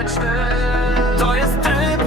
grzeczny To jest tryb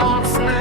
mocny.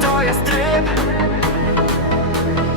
To jest tryb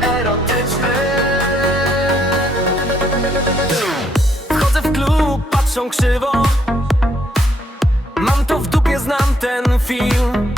erotyczny. Wchodzę w klub, patrzą krzywo. Mam to w dupie, znam ten film.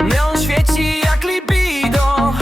Neon świeci jak libido.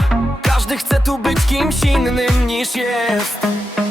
Każdy chce tu być kimś innym niż jest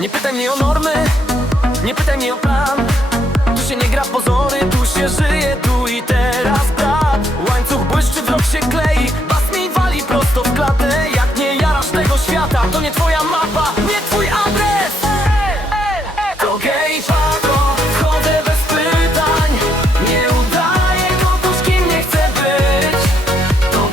Nie pytaj mnie o normy, nie pytaj mnie o plan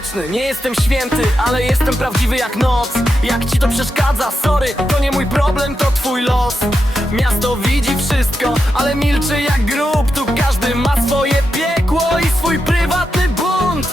grzeczny, nie jestem święty Ale jestem prawdziwy jak noc. Jak ci to przeszkadza, sorry To nie mój problem, to twój los. Miasto widzi wszystko, ale milczy jak grób. Tu każdy ma swoje piekło i swój prywatny bunt.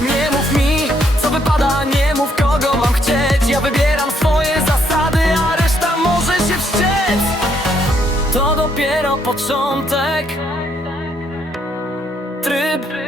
Nie mów mi, co wypada, nie mów kogo mam chcieć. Ja wybieram swoje zasady, a reszta może się wściec. To dopiero początek. Tryb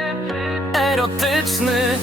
erotyczny.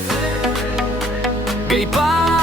Gej bar